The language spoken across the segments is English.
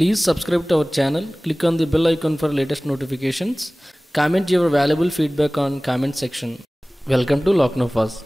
Please subscribe to our channel, click on the bell icon for latest notifications, comment your valuable feedback on comment section. Welcome to Fuzz.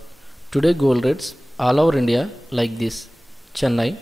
Today gold rates all over India like this. Chennai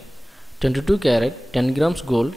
22 carat 10 grams gold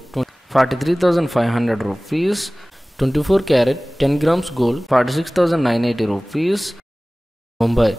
43,500 rupees 24 carat 10 grams gold 46,980 rupees Mumbai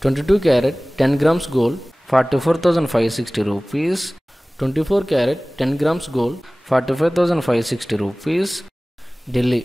22 carat 10 grams gold 44,560 rupees 24 carat 10 grams gold 45,560 rupees. Delhi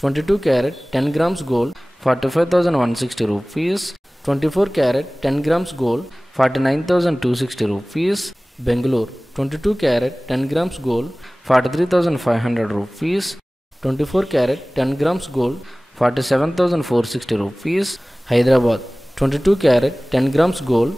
22 carat 10 grams gold 45,160 rupees. 24 carat 10 grams gold 49,260 rupees. Bangalore 22 carat 10 grams gold 43,500 rupees. 24 carat 10 grams gold 47,460 rupees. Hyderabad 22 carat 10 grams gold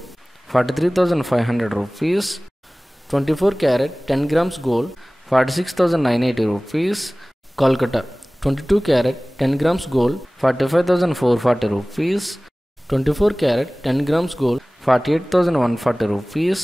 43,500 rupees. 24 carat 10 grams gold 46,980 rupees Kolkata 22 carat 10 grams gold 45,440 rupees 24 carat 10 grams gold 48,140 rupees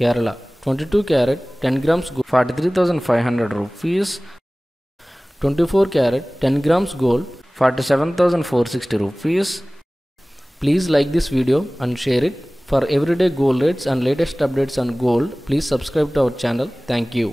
Kerala 22 carat 10 grams gold 43,500 rupees 24 carat 10 grams gold 47,460 rupees Please like this video and share it. For everyday gold rates and latest updates on gold, please subscribe to our channel. Thank you.